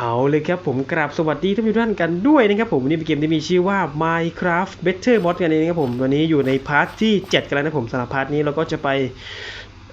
เอาเลยครับผมกราบสวัสดีทุกท่านกันด้วยนะครับผมวันนี้เป็นเกมที่มีชื่อว่า Minecraft Better Mod กันเองนะครับผมวันนี้อยู่ในพาร์ทที่ 7 กันแล้วนะผมสำหรับพาร์ทนี้เราก็จะไป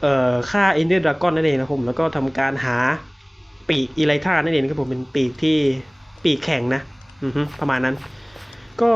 เอ่อฆ่า Ender Dragon นั่นเองนะครับผมแล้วก็ทำการหาปีกอีไลท่านั่นเองนะครับผมเป็นปีกที่ปีกแข็งนะอือฮึประมาณนั้น ก็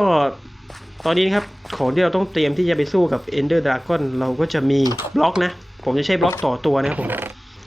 ตอนนี้นะครับของที่เราต้องเตรียมที่จะไปสู้กับ Ender Dragon เราก็จะมีบล็อกนะ ผมจะใช้บล็อกต่อตัวนะครับผม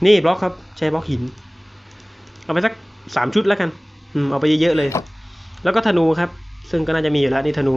นี่บล็อกครับใช้บล็อกหินเอาไปสัก สามชุดแล้วกัน อืมเอาไปเยอะๆเลย แล้วก็ธนูครับ ซึ่งก็น่าจะมีอยู่แล้วนี่ธนู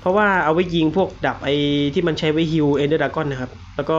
เพราะว่าเอาไว้ยิงพวกดับไอ้ที่มันใช้ไว้ฮิวเอนเดอร์ดากอนนะครับ แล้วก็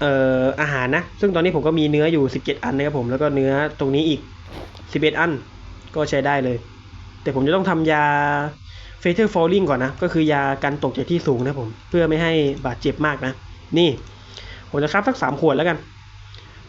เอ่ออาหารนะ ซึ่งตอนนี้ผมก็มีเนื้ออยู่ 17 อันนะครับผม แล้วก็เนื้อตรงนี้อีก 11 อัน ก็ใช้ได้เลย แต่ผมจะต้องทำยา Fatal Falling ก่อนนะ ก็คือยากันตกจากที่สูงนะผม เพื่อไม่ให้บาดเจ็บมากนะ นี่ ผมจะครับสักสามขวดแล้วกัน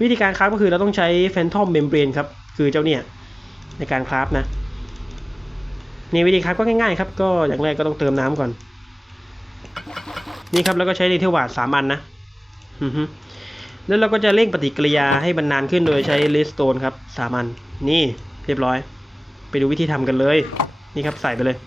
วิธีการคราฟก็คือเราต้องใช้ Phantom Membrane ครับ คือเจ้าเนี่ยในการคราฟนะนี่วิธีคราฟก็ง่ายๆครับ ก็อย่างแรกก็ต้องเติมน้ำก่อน นี่ครับแล้วก็ใช้เรเทลวาดสามอันนะแล้วเราก็จะเร่งปฏิกิริยาให้มันนานขึ้นโดยใช้เลสโตนครับสามอัน นี่เรียบร้อย ไปดูวิธีทำกันเลย นี่ครับใส่ไปเลย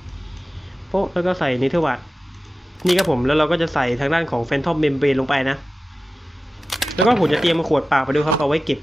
โป๊ะแล้วก็ใส่เนเธอร์วาดนี่ครับผมแล้วเราก็จะใส่ทางด้านของ Phantom Membrane ลงไปนะ แล้วก็ผมจะเตรียมขวดเปล่าไปด้วยครับเอาไว้เก็บ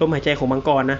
ลมหายใจของมังกรนะ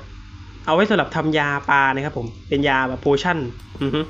เอาไว้สำหรับทำยาปลานะครับผม เป็นยาแบบโพชั่นอือฮึ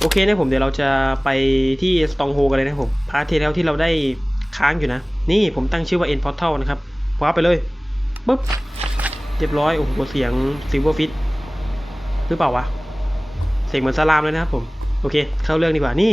โอเคนะผมเดี๋ยวเราจะไปที่สตองโฮกันเลยนะผมพาร์ทที่แล้วที่เราได้ค้างอยู่นะ นี่ผมตั้งชื่อว่า End Portal นะครับว้าไปเลยปุ๊บเรียบร้อย โอ้โหเสียง Silver Fit หรือเปล่าวะ เสียงเหมือนสลามเลยนะครับผม โอเค เข้าเรื่องดีกว่านี่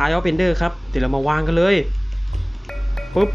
Eye of Ender ครับ เดี๋ยวเรามาวางกันเลยปุ๊บ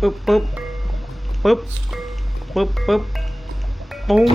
ปึ๊บปึ๊บปึ๊บปึ๊บปึ๊บ ปุ้ง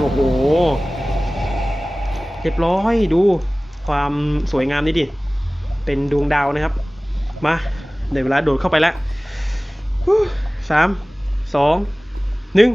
โอ้โหเรียบร้อยดูความสวยงามนี่ดิ เป็นดวงดาวนะครับ มาเดี๋ยวเวลาโดดเข้าไปแล้วสามสองหนึ่ง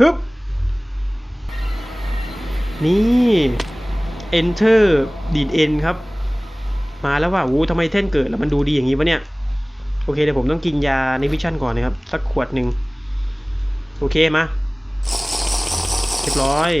ฮึบ นี่ enter ดีด n ครับ มาแล้วว่าอู้ทำไมเท่นเกิดแล้วมันดูดีอย่างนี้วะเนี่ย โอเคเดี๋ยวผมต้องกินยาในวิชั่นก่อนนะครับ สักขวดหนึ่ง โอเคมา รียบร้อย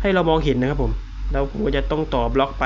ให้เรามองเห็นนะครับผมแล้วผมก็จะต้องต่อบล็อกไป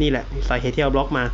นี่แหละสาเหตุที่เอาบล็อกมา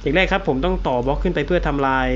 อย่างแรกครับผมต้องต่อบล็อกขึ้นไปเพื่อทำลาย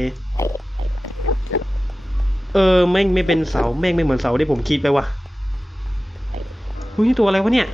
เออแม่งไม่เป็นเสาแม่งไม่เหมือนเสาที่ผมคิดไปว่ะอุ้ยนี่ตัวอะไรวะเนี่ย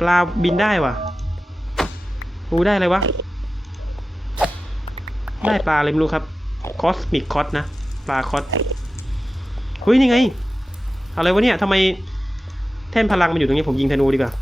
ปลาบินได้ว่ะอู้ได้อะไรวะ ได้ปลาอะไรไม่รู้ครับ คอสมิกคอสนะ ปลาคอสเฮ้ยนี่ไง อะไรวะเนี่ยทำไมแท่นพลังมันอยู่ตรงนี้ผมยิงธนูดีกว่า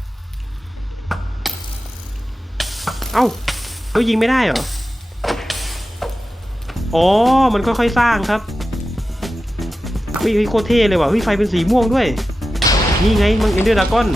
เอ้าเฮ้ยยิงไม่ได้เหรอ อ๋อ มันค่อยๆสร้างครับเฮ้ยเฮ้ยโคตรเท่เลยว่ะเฮ้ยไฟเป็นสีม่วงด้วย นี่ไงมันเอ็นเดอร์ดากอน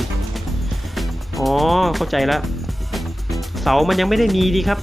อ๋อ เข้าใจแล้ว เสามันยังไม่ได้มีดีครับ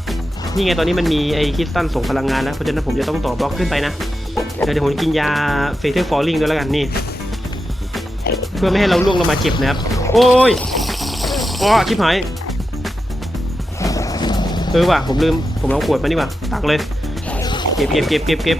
นี่ไงตอนนี้มันมีไอ้คริสตัลส่งพลังงานแล้ว เพราะฉะนั้นผมจะต้องต่อบล็อกขึ้นไปนะ เดี๋ยวเดี๋ยวผมกินยาเฟเธอร์ฟอลลิงด้วยแล้วกันนี่ เพื่อไม่ให้เราล่วงลงมาเจ็บนะครับ โอ้ยอ้อชิบหายเออว่ะผมลืมผมเอาขวดมานี่ว่ะตักเลย เก็บเก็บเก็บเก็บเก็บ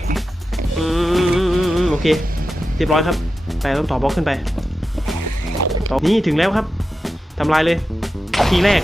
อืมโอเคเรียบร้อยครับ ไปต้องต่อบล็อกขึ้นไปต่อนี่ถึงแล้วครับทำลายเลย ทีแรก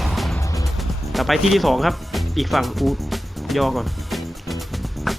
ต่อไปที่ที่สองครับ อีกฝั่งกูย่อก่อน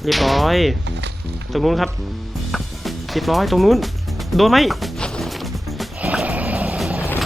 เรียบร้อย ตรงนู้นครับ เรียบร้อยตรงนู้น โดนไหม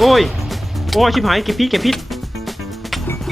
โอ้ย โอ้ยชิบหายเก็บพิษเก็บพิษ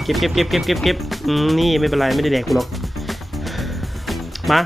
เก็บเก็บเก็บเก็บเก็บเก็บอืมนี่ไม่เป็นไรไม่ได้แดกกูหรอก มา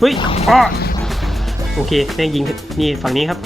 เฮ้ยอ้อโอเคแม่งยิงนี่ฝั่งนี้ครับ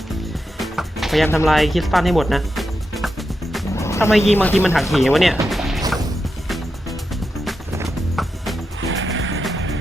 พยายามทำลายคริสตัลให้หมดนะทำไมยิงบางทีมันหักเหวะเนี่ย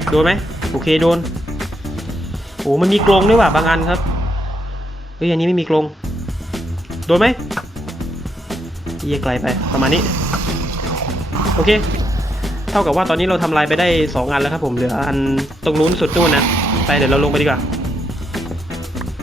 โดนไหมโอเคโดน โอ้มันมีกรงด้วยว่ะบางอันครับ เฮ้ยอันนี้ไม่มีกรง โดนไหมเยี่ยไกลไปประมาณนี้ โอเค เท่ากับว่าตอนนี้เราทำลายไปได้สองอันแล้วครับผมเหลืออันตรงนู้นสุดนู่นนะไปเดี๋ยวเราลงไปดีกว่า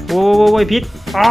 โว้ยโว้ยพิษอ้อ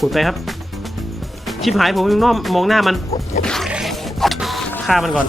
ขุดไปครับ ชิบหายผมยังน้อมมองหน้ามันฆ่ามันก่อน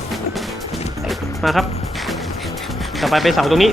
มาครับ ต่อไปไปเสาตรงนี้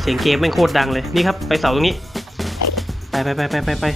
เสียงเกมแม่งโคตรดังเลยนี่ครับ ไปเสาตรงนี้ ไปไปไปไปไปไป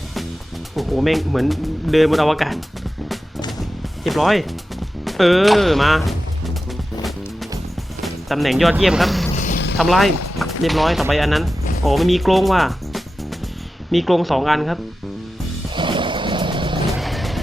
โอ้โหแม่งเหมือนเดินบนอวกาศเรียบร้อย เออมาตำแหน่งยอดเยี่ยมครับทำลายเรียบร้อยต่อไปอันนั้น โอ้ไม่มีกรงว่ะมีกรงสองอันครับ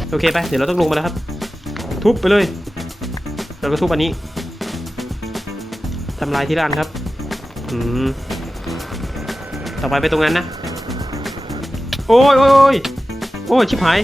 โอเคไป เดี๋ยวเราต้องลงมาแล้วครับ ทุบไปเลยแล้วก็ทุบอันนี้ทำลายทีละอันครับ อืม ต่อไปไปตรงนั้นนะ โอ้ยโอ้ยโอ้ยอยชิบหาย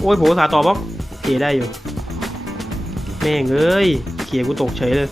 โอ้ยโผสาต่อบล็อกเกได้อยู่ แม่งเอ้ยเขียกูตกเฉยเลย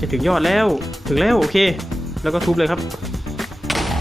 จะถึงยอดแล้ว ถึงแล้วโอเค แล้วก็ทุบเลยครับ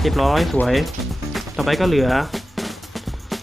เรียบร้อยสวย ต่อไปก็เหลือ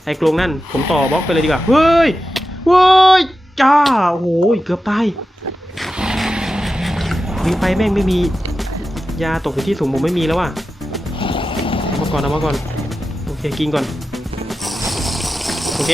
ไอ้กรงนั่น ผมต่อบล็อกไปเลยดีกว่า เฮ้ย เฮ้ย จ้า โอ้โหเกือบตายวิ่งไปแม่งไม่มี ยาตกอยู่ที่ถุงผมไม่มีแล้วว่ะเอามาก่อนเอามาก่อน เคกินก่อน โอเค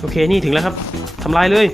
โอเค นี่ถึงแล้วครับทำลายเลย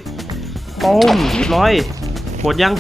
ป้อมเรียบร้อย หมดยัง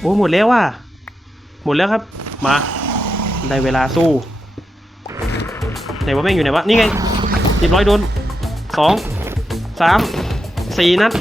โอ้หมดแล้วว่ะ หมดแล้วครับ มา ได้เวลาสู้ ไหนว่าแม่งอยู่ไหนวะ นี่ไงเรียบร้อยโดนสองสามสี่นัด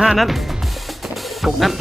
ห้านัดหกนัด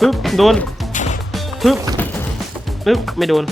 ปึ๊บ โดนปึ๊บปึ๊บ ไม่โดน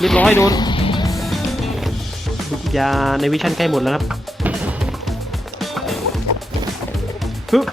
เรียบร้อยโดนยาในวิชั่นใกล้หมดแล้วครับปึ๊บ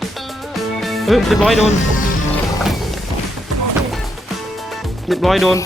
ปึ๊บเรียบร้อยโดนเรียบร้อยโดน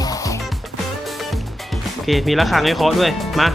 โอเคมีระฆังให้เคาะด้วยมา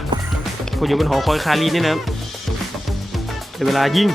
ผมอยู่บนหอคอยคารีนนี่นะครับเดี๋ยวเวลายิง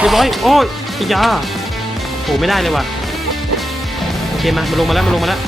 เรียบร้อยโอ้ยอ้ยาโอ้ไม่ได้เลยว่ะโอเคมามาลงมาแล้วมาลงมาแล้ว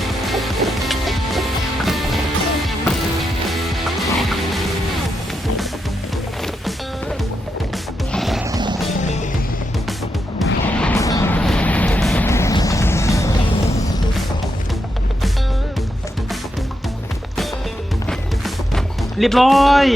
เรียบร้อย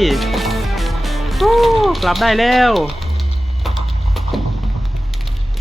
ฮู้กลับได้แล้ว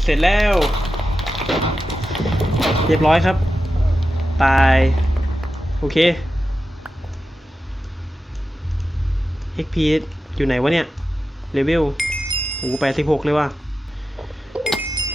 เสร็จแล้ว เรียบร้อยครับ ตาย โอเค XP อยู่ไหนวะเนี่ย เลเวลโอ้แปดสิบหกเลยว่ะ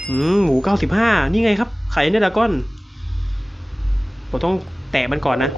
อืมหมูเก้าสิบห้านี่ไงครับ ไข่เนดาก้อนผมต้องแตะมันก่อนนะ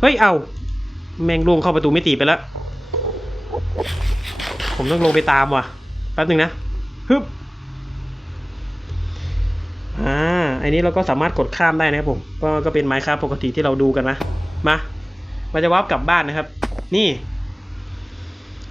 เฮ้ย เอา แมงลวงเข้าประตูไม่ตีไปแล้ว ผมต้องลงไปตามว่ะ แป๊บหนึ่งนะ ฮึบอ่าอันนี้เราก็สามารถกดข้ามได้นะครับผมก็ก็เป็นไม้ค้าปกติที่เราดูกันนะมามันจะวาร์ปกลับบ้านนะครับ นี่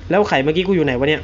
แล้วไข่เมื่อกี้กูอยู่ไหนวะเนี่ย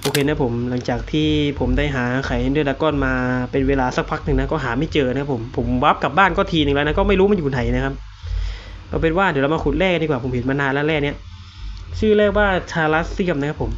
โอเคนะผมหลังจากที่ผมได้หาไข่เดอร์ดากอนมาเป็นเวลาสักพักหนึ่งนะก็หาไม่เจอนะครับผมผมวาร์ปกลับบ้านก็ทีหนึ่งแล้วนะก็ไม่รู้มันอยู่ไหนนะครับเอาเป็นว่าเดี๋ยวเรามาขุดแร่ดีกว่าผมเห็นมานานแล้วแร่เนี้ยชื่อแร่ว่าชาลัสเซียมนะครับผม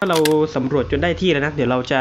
ถ้าเราสำรวจจนได้ที่แล้วนะ เดี๋ยวเราจะ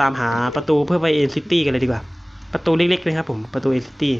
ตามหาประตูเพื่อไปเอ็นซิตี้กันเลยดีกว่า ประตูเล็กๆนะครับผม ประตูเอ็นซิตี้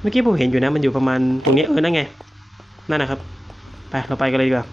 เมื่อกี้ผมเห็นอยู่นะ มันอยู่ประมาณตรงนี้เออ นั่นไง นั่นนะครับ ไป เราไปกันเลยดีกว่า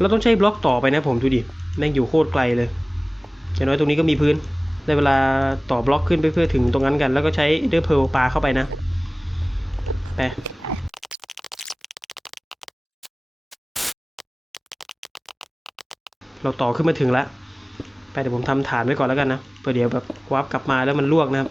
เราต้องใช้บล็อกต่อไปนะผมดูดิ แม่งอยู่โคตรไกลเลยอย่างน้อยตรงนี้ก็มีพื้น ได้เวลาต่อบล็อกขึ้นไปเพื่อถึงตรงนั้นกัน แล้วก็ใช้เดอร์เพลปาเข้าไปนะ ไป เราต่อขึ้นมาถึงแล้วไปเดี๋ยวผมทำฐานไว้ก่อนแล้วกันนะเพื่อเดี๋ยวแบบวาร์ปกลับมาแล้วมันลวกนะครับ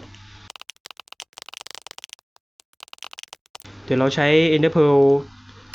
เดี๋ยวเราใช้ Ender Pearl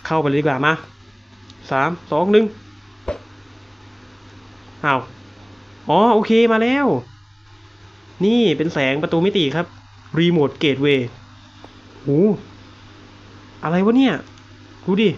เข้าไปเลยดีกว่ามาสามสองหนึ่งอ้าวอ๋อโอเคมาแล้ว นี่เป็นแสงประตูมิติครับ Remote Gateway หูอะไรวะเนี่ย ดูดิ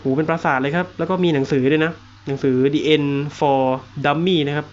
หูเป็นปราสาทเลยครับ แล้วก็มีหนังสือด้วยนะ หนังสือ The End for Dummy นะครับ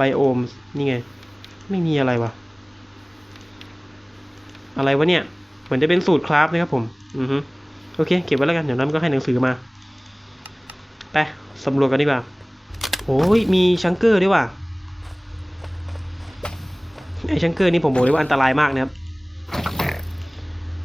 biomes นี่ไง ไม่มีอะไรวะ อะไรวะเนี่ย เหมือนจะเป็นสูตรคราฟนะครับผม อือฮึโอเค เก็บไว้แล้วกัน เดี๋ยวนั้นก็ให้หนังสือมา ไปสำรวจกันดีกว่าโอ้ย มีชังเกอร์ด้วยว่ะ ไอ้ชังเกอร์นี่ผมบอกเลยว่าอันตรายมากนะครับ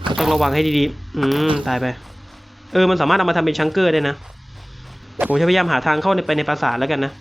ก็ต้องระวังให้ดีๆ อืม ตายไป เออ มันสามารถเอามาทำเป็นชังเกอร์ได้นะ ผมจะพยายามหาทางเข้าไปในปราสาทแล้วกันนะ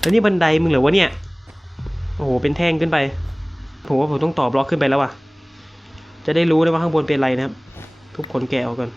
แล้วนี่บันไดมึงเหรอวะเนี่ย โอ้โห เป็นแท่งขึ้นไป ผมว่าผมต้องต่อบล็อกขึ้นไปแล้วว่ะ จะได้รู้นะว่าข้างบนเป็นอะไรนะครับ ทุบขนแกะออกก่อน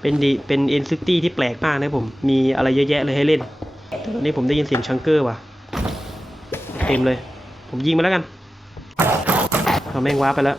เป็นดี เป็นเอ็นซิตี้ที่แปลกมากนะผม มีอะไรเยอะแยะเลยให้เล่น ตอนนี้ผมได้ยินเสียงชังเกอร์ว่ะ เต็มเลย ผมยิงมาแล้วกันเอาแม่งว้าไปแล้ว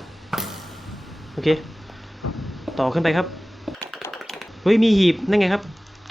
โอเค ต่อขึ้นไปครับ เฮ้ย มีหีบ นั่นไงครับ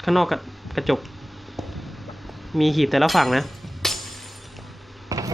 ข้างนอกกระกระจก มีหีบแต่ละฝั่งนะ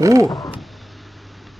อู้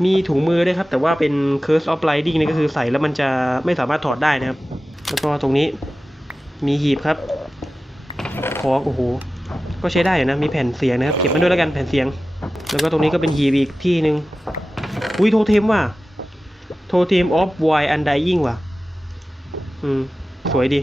มีถุงมือด้วยครับ แต่ว่าเป็น Curse of Riding นี่ก็คือใส่แล้วมันจะไม่สามารถถอดได้นะครับ แล้วก็ตรงนี้มีหีบครับของโอ้โหก็ใช้ได้อยู่นะมีแผ่นเสียงนะครับเก็บมันด้วยแล้วกันแผ่นเสียง แล้วก็ตรงนี้ก็เป็นหีบอีกที่หนึ่งอุ้ยโทเทมว่ะโทเทมออฟไวอันไดยิ่งว่ะ อืม สวยดี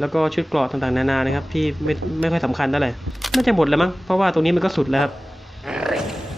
แล้วก็ชุดเกราะต่างๆนานานะครับ ที่ไม่ไม่ค่อยสำคัญเท่าไหร่น่าจะหมดแล้วมั้งเพราะว่าตรงนี้มันก็สุดแล้วครับ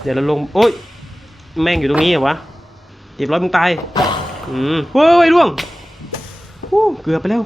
เดี๋ยวเราลงโอ้ยแม่งอยู่ตรงนี้เหรอวะเรียบร้อยมึงตายอืมเฮ้ยร่วงฮู้เกือบไปแล้ว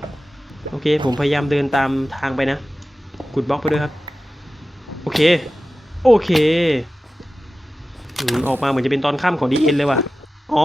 โอเค ผมพยายามเดินตามทางไปนะกุดบล็อกไปด้วยครับ โอเค โอเคอออกมาเหมือนจะเป็นตอนค่ำของดีเอ็นเลยว่ะ อ๋อ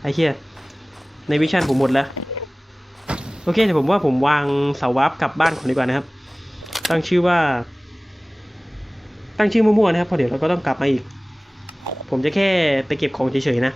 ไอ้เหี้ยในวิชั่นผมหมดแล้ว โอเคเดี๋ยวผมว่าผมวางเสาวับกลับบ้านก่อนดีกว่านะครับ ตั้งชื่อว่า ตั้งชื่อมั่วๆนะครับเพราะเดี๋ยวเราก็ต้องกลับมาอีก ผมจะแค่ไปเก็บของเฉยๆนะ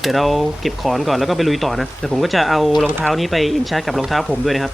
เดี๋ยวเราเก็บของก่อนแล้วก็ไปลุยต่อนะเดี๋ยวผมก็จะเอารองเท้านี้ไปอินชาร์จกับรองเท้าผมด้วยนะครับ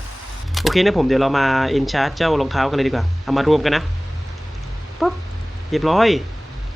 โอเคนะผมเดี๋ยวเรามาอินชาร์จเจ้ารองเท้ากันเลยดีกว่าเอามารวมกันนะปุ๊บเรียบร้อย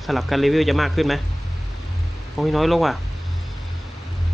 สลับกันเลเวลจะมากขึ้นไหมโอ้ยน้อยลงว่ะ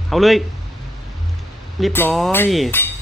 เอาเลย เรียบร้อย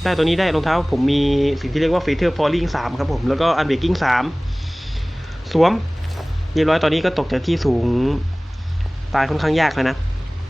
ได้ตัวนี้ได้รองเท้า ผมมีสิ่งที่เรียกว่า Fatal Falling 3ครับผม แล้วก็ Unbreaking 3สวม เรียบร้อยตอนนี้ก็ตกจากที่สูงตายค่อนข้างยากแล้วนะ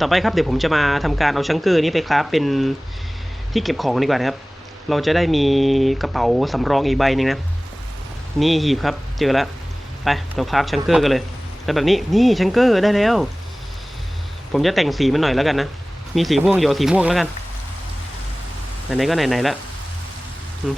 ต่อไปครับเดี๋ยวผมจะมาทำการเอาชังเกอร์นี้ไปคราฟเป็นที่เก็บของดีกว่านะครับ เราจะได้มีกระเป๋าสำรองอีกใบหนึ่งนะ นี่หีบครับเจอแล้ว ไปเราคราฟชังเกอร์กันเลย แล้วแบบนี้นี่ชังเกอร์ได้แล้ว ผมจะแต่งสีมันหน่อยแล้วกันนะ มีสีม่วงอยู่เอสีม่วงแล้วกัน ไหนๆก็ไหนๆแล้ว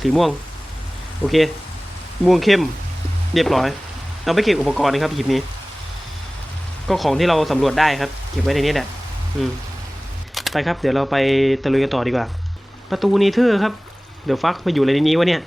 สีม่วง โอเค ม่วงเข้ม เรียบร้อยเอาไปเก็บอุปกรณ์นะครับหีบนี้ ก็ของที่เราสำรวจได้ครับ เก็บไว้ในนี้แหละอืมไปครับ เดี๋ยวเราไปตะลุยกันต่อดีกว่า ประตูนีเธอร์ครับ เดี๋ยวฟักมาอยู่อะไรในนี้วะเนี่ย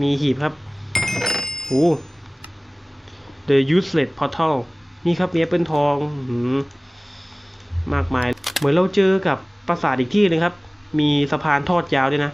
มีหีบครับโอ้ The Useless Portal นี่ครับมีแอปเปิลทองมมากมาย เหมือนเราเจอกับปราสาทอีกที่หนึงครับ มีสะพานทอดยาวด้วยนะ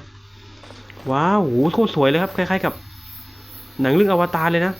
ว้าวโหโคตรสวยเลยครับคล้ายๆกับ หนังเรื่องอวตารเลยนะ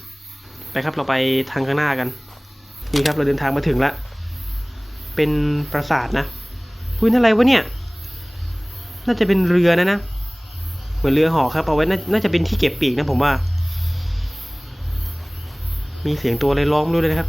ไปครับเราไปทางข้างหน้ากัน นี่ครับเราเดินทางมาถึงแล้วเป็นปราสาทนะพื้นอะไรวะเนี่ย น่าจะเป็นเรือนะนะ เหมือนเรือหอครับเอาไว้น่าจะเป็นที่เก็บปีกนะผมว่า มีเสียงตัวอะไรร้องไม่รู้เลยนะครับ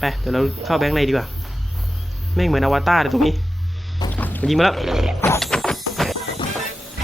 ไปเดี๋ยวเราเข้าแบงค์ในดีกว่า แม่งเหมือนอวตารเลยตรงนี้มันยิงมาแล้ว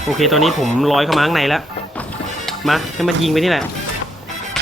โอเค ตอนนี้ผมลอยเข้ามาข้างในแล้ว มาให้มันยิงไปนี่แหละ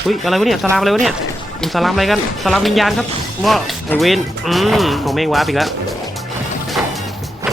อุ้ยอะไรวะเนี่ยสลามอะไรวะเนี่ยมันสลามอะไรกันสลามวิญญาณครับว่าไอเวนอืมผมแม่งว้าร์ปอีกแล้ว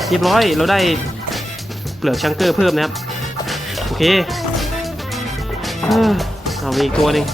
เรียบร้อยเราได้เปลือกชังเกอร์เพิ่มนะครับโอเคเอ้ามีอีกตัวหนึ่ง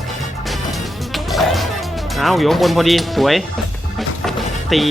เอาอยู่บนพอดีสวย ตี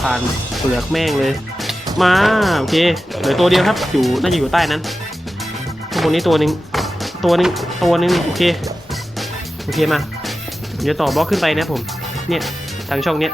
ผ่านเปลือกแม่งเลย มาโอเคเหลือตัวเดียวครับอยู่น่าจะอยู่ใต้นั้น บนนี้ตัวหนึ่งตัวหนึ่งตัวหนึ่งโอเคโอเคมาเดี๋ยวต่อบล็อกขึ้นไปนะผม เนี่ยทางช่องเนี้ย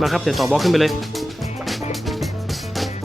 มาครับเดี๋ยวต่อบล็อกขึ้นไปเลย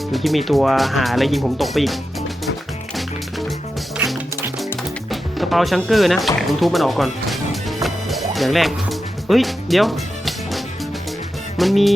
เมื่อกี้มีตัวหาอะไรยิงผมตกไปอีกกระเป๋าชังเกอร์นะผมทุบมันออกก่อน อย่างแรกเฮ้ยเดี๋ยว มันมี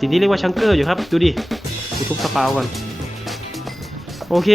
สิ่งที่เรียกว่าชังเกอร์อยู่ครับ ดูดิกูทุบสปาก่อน โอเค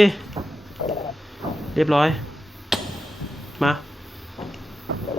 เรียบร้อย มา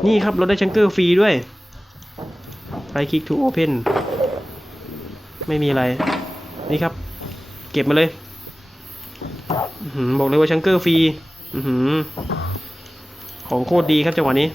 นี่ครับ เราได้ชังเกอร์ฟรีด้วย ไปคลิก to open ไม่มีอะไร นี่ครับ เก็บมาเลยบอกเลยว่าชังเกอร์ฟรีของโคตรดีครับจังหวะนี้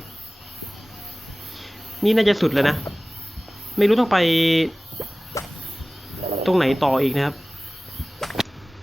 นี่น่าจะสุดแล้วนะ ไม่รู้ต้องไป ตรงไหนต่ออีกนะครับ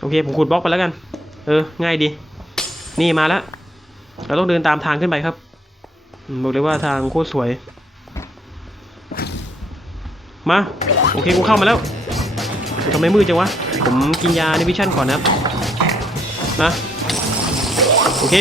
โอเค ผมขุดบล็อกไปแล้วกัน เออ ง่ายดี นี่มาแล้ว เราต้องเดินตามทางขึ้นไปครับ บอกเลยว่าทางโคตรสวย มา โอเคกูเข้ามาแล้วทำไมมืดจังวะ ผมกินยาในวิชั่นก่อนนะครับ นะ โอเค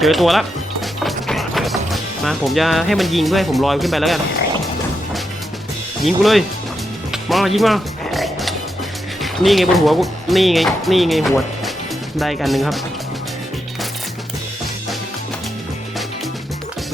เจอตัวแล้วมาผมจะให้มันยิงเพื่อให้ผมลอยขึ้นไปแล้วกัน ยิงกูเลย มายิงมา นี่ไงบนหัวกู นี่ไง นี่ไงหัว ได้กันหนึ่งครับ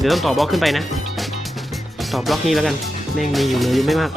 เดี๋ยวต้องต่อบล็อกขึ้นไปนะ ต่อบล็อกนี้แล้วกันแม่งมีอยู่เหลยอยู่ไม่มาก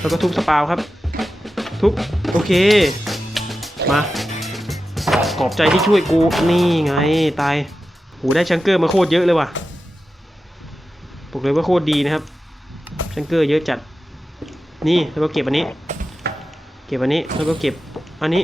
แล้วก็ทุบสปาวครับ ทุบโอเค มา ขอบใจที่ช่วยกู นี่ไงตายหูได้ชังเกอร์มาโคตรเยอะเลยว่ะบอกเลยว่าโคตรดีนะครับ ชังเกอร์เยอะจัด นี่แล้วก็เก็บอันนี้ เก็บอันนี้แล้วก็เก็บอันนี้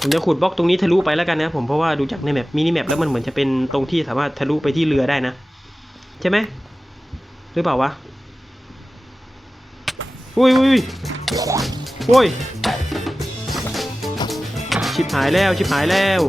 ผมจะขุดบล็อกตรงนี้ทะลุไปแล้วกันนะผมเพราะว่าดูจากในแมปมินิแมปแล้วมันเหมือนจะเป็นตรงที่สามารถทะลุไปที่เรือได้นะ ใช่ไหมหรือเปล่าวะอุ้ยอุ้ยอุ้ยโอ้ยชิบหายแล้วชิบหายแล้ว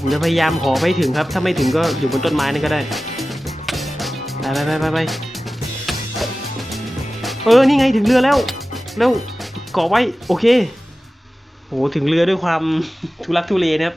ผมจะพยายามขอไปให้ถึงครับ ถ้าไม่ถึงก็อยู่บนต้นไม้นั่นก็ได้ ไปไปไปไปไปเออ นี่ไงถึงเรือแล้ว แล้วเกาะไว้ โอเค โห ถึงเรือด้วยความทุลักทุเลนะครับ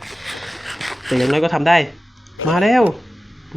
แต่อย่างน้อยก็ทำได้ มาแล้ว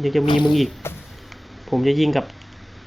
ยังจะมีมึงอีก ผมจะยิงกับ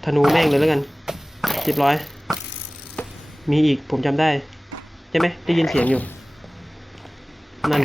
ธนูแม่งเลยแล้วกัน เรียบร้อย มีอีก ผมจำได้ ใช่ไหม ได้ยินเสียงอยู่ นั่น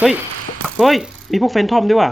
เฮ้ย เฮ้ย มีพวกแฟนทอมด้วยว่ะ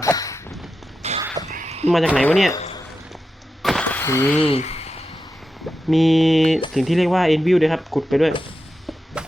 มาจากไหนวะเนี่ย อืม มีสิ่งที่เรียกว่าเอ็นวิวด้วยครับกุดไปด้วย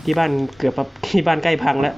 ที่บ้านเกือบแบบที่บ้านใกล้พังแล้ว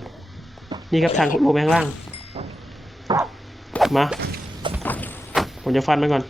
นี่ครับทางลงไปข้างล่าง มา ผมจะฟันมันก่อน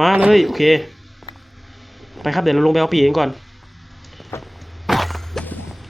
มาเลย โอเค ไปครับเดี๋ยวเราลงไปเอาปีกก่อน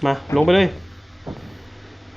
มาลงไปเลย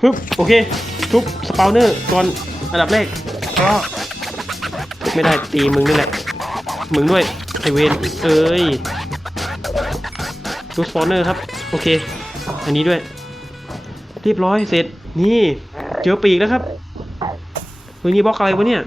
ฮึบโอเค ทุบสปาวเนอร์ก่อนอันดับแรก ไม่ได้ตีมึงนี่แหละ มึงด้วยไอเวนเอ้ยทุบสปาวเนอร์ครับ โอเค อันนี้ด้วย เรียบร้อยเสร็จ นี่ เจอปีกแล้วครับเฮ้ยนี่บล็อกอะไรวะเนี่ย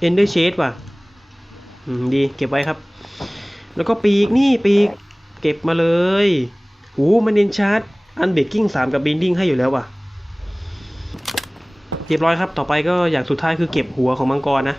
เอนเดอร์เชดว่ะอืมดีเก็บไว้ครับ แล้วก็ปีกนี่ปีก เก็บมาเลยหูมันเอนชาร์ดอันเบกกิ้งสามกับบินดิ้งให้อยู่แล้วว่ะ รียบร้อยครับ ต่อไปก็อย่างสุดท้ายคือเก็บหัวของมังกรนะ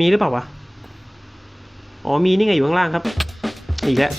มีหรือเปล่าวะ อ๋อมีนี่ไงอยู่ข้างล่างครับ อีกแล้ว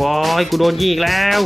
วอยกูโดนยิงอีกแล้ว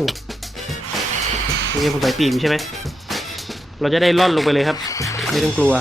นี่ผมใส่ปีกอยู่ใช่ไหม เราจะได้ล่อนลงไปเลยครับ ไม่ต้องกลัว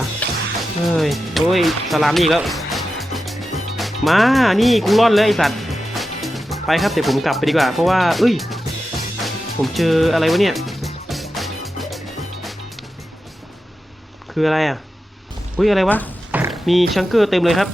เฮ้ยโอ้ยสลามนี่อีกแล้ว มา นี่กูร่อนเลยไอสัตว์ ไปครับเดี๋ยวผมกลับไปดีกว่า เพราะว่า เอ้ย ผมเจออะไรวะเนี่ย คืออะไรอะอุ้ยอะไรวะ มีชังเกอร์เต็มเลยครับ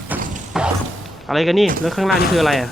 อะไรกันนี่แล้วข้างล่างนี่คืออะไรอะ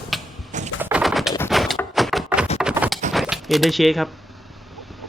เอเดเชครับ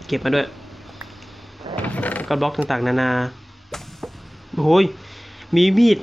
เก็บมาด้วยแล้วก็บล็อกต่างๆ นานาโอ้ยมีมีด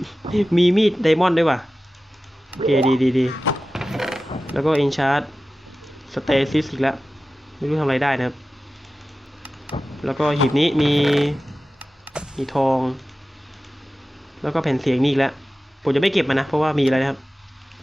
มีมีดไดมอนด์ด้วยว่ะโอเคดีดีดีแล้วก็อินชาร์ดสเตซิสอีกแล้ว ไม่รู้ทำอะไรได้นะครับ แล้วก็หีบนี้มี มีทอง แล้วก็แผ่นเสียงนี่อีกแล้ว ผมจะไม่เก็บมันนะ เพราะว่ามีอะไรนะครับ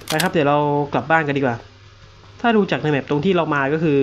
ไปครับ เดี๋ยวเรากลับบ้านกันดีกว่า ถ้าดูจากในแมปตรงที่เรามาก็คือ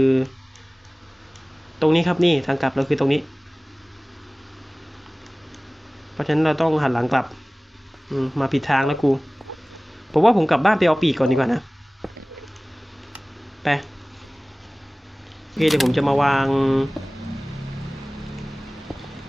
ตรงนี้ครับนี่ทางกลับเราคือตรงนี้ เพราะฉะนั้นเราต้องหันหลังกลับอืมมาผิดทางแล้วกู ผมว่าผมกลับบ้านไปเอาปีกก่อนดีกว่านะ ไป โอเคเดี๋ยวผมจะมาวาง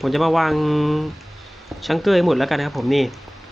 ผมจะมาวางชังเกอร์ให้หมดแล้วกันนะครับ ผมนี่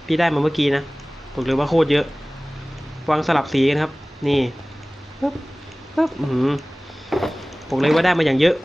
พี่ได้มาเมื่อกี้นะบอกเลยว่าโคตรเยอะ วางสลับสีกันครับ นี่ปึ๊บปึ๊บอืมบอกเลยว่าได้มาอย่างเยอะ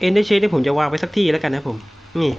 เอ็นได้เชดที่ผมจะวางไว้สักที่แล้วกันนะผม นี่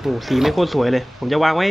โอ้สีไม่โคตรสวยเลย ผมจะวางไว้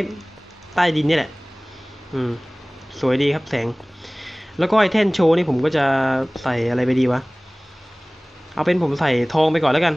ใต้ดินนี่แหละ อืม สวยดีครับแสง แล้วก็ไอแท่นโชว์นี่ผมก็จะใส่อะไรไปดีวะ เอาเป็นผมใส่ทองไปก่อนแล้วกัน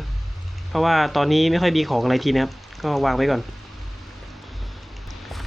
เพราะว่าตอนนี้ไม่ค่อยมีของอะไรทีนะครับ ก็วางไว้ก่อน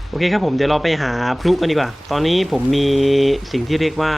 โอเคครับผมเดี๋ยวเราไปหาพลุกันดีกว่า ตอนนี้ผมมีสิ่งที่เรียกว่า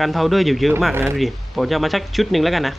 กันพาเดอร์อยู่เยอะมากนะดูดิ ผมจะมาชักชุดหนึ่งแล้วกันนะ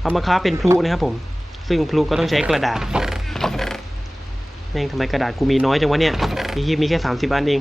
เอามาคราเป็นพลุนะครับผม ซึ่งพลุก็ต้องใช้กระดาษแม่งทำไมกระดาษกูมีน้อยจังวะเนี่ย มีมีแค่สามสิบอันเอง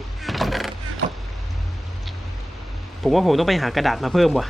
ผมว่าผมต้องไปหากระดาษมาเพิ่มว่ะ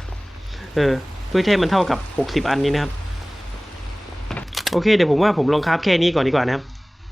เออ เพื่อให้มันเท่ากับหกสิบอันนี้นะครับ โอเคเดี๋ยวผมว่าผมลองคราฟแค่นี้ก่อนดีกว่านะครับ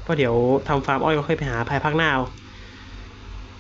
เพราะเดี๋ยวทำฟาร์มอ้อยก็ค่อยไปหาภายภาคหน้าเอา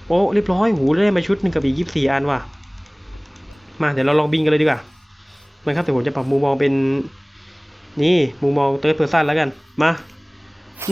โอ้เรียบร้อยหูได้มาชุดหนึ่งกับอีกยี่สิบสี่อันว่ะ มาเดี๋ยวเราลองบินกันเลยดีกว่ามันครับเดี๋ยวผมจะปรับมุมมองเป็นนี่มุมมองเติร์ดเพอร์ซันแล้วกันมา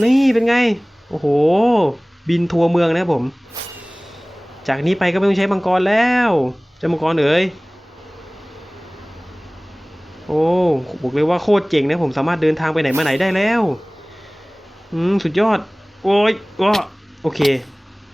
นี่เป็นไง โอ้โห บินทัวร์เมืองนะครับผม จากนี้ไปก็ไม่ต้องใช้มังกรแล้วจ้ามังกรเอ๋ย โอ้บอกเลยว่าโคตรเจ๋งนะผมสามารถเดินทางไปไหนมาไหนได้แล้ว อืม สุดยอด โอ้ยว้าโอเค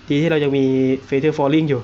ดีที่เรายังมีเฟเธอร์ฟอลลิงอยู่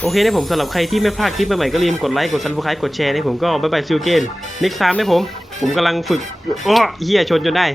โอเคนะผมสำหรับใครที่ไม่พลาดคลิปใหม่ๆก็รีบกดไลค์ กดซับสไครต์กดแชร์นะผมก็บ๊ายบายซิลเกนนิกซามนะผม ผมกำลังฝึกโอ้เฮียชนจนได้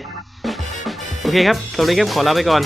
โอเคครับสำหรับวันนี้ครับขอลาไปก่อน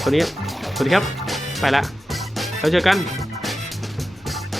สวัสดีครับสวัสดีครับ ไปละแล้วเจอกัน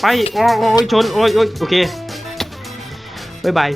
ไป โอ้ยชน โอ้ยโอ้ยโอเค บ๊ายบาย